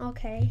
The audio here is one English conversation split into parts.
Okay.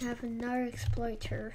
I have another exploiter.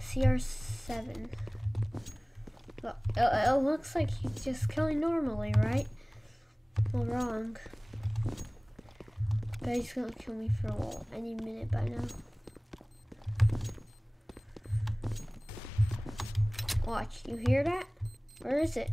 CR7. Well, it, it looks like he's just killing normally, right? Well, wrong. But he's gonna kill me for well, any minute by now. Watch, you hear that? Where is it?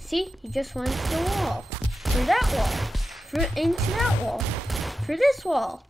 See, he just went to the wall. For that wall. For into that wall. For this wall.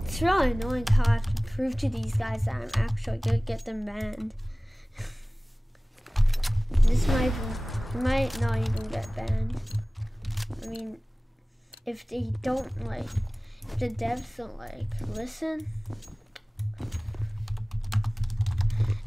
it's really annoying how I have to prove to these guys that I'm actually gonna get them banned. this might might not even get banned. I mean, if they don't like, if the devs don't like listen,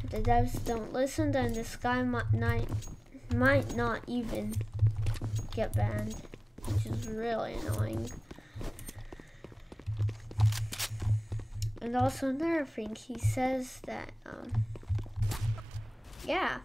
if the devs don't listen, then this guy might not, might not even get banned, which is really annoying. And also another thing, he says that, um, yeah.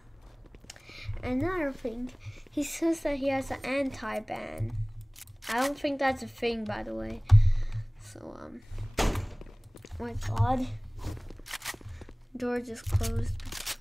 Another thing, he says that he has an anti-ban. I don't think that's a thing, by the way. So, um, my god. Door just closed.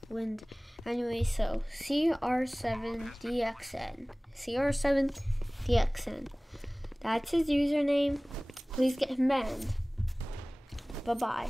Wind. Anyway, so CR7DXN. CR7DXN. That's his username. Please get him banned. Bye-bye.